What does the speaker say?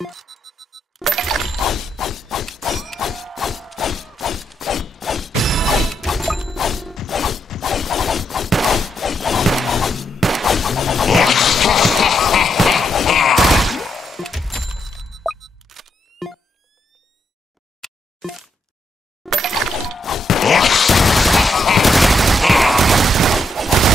you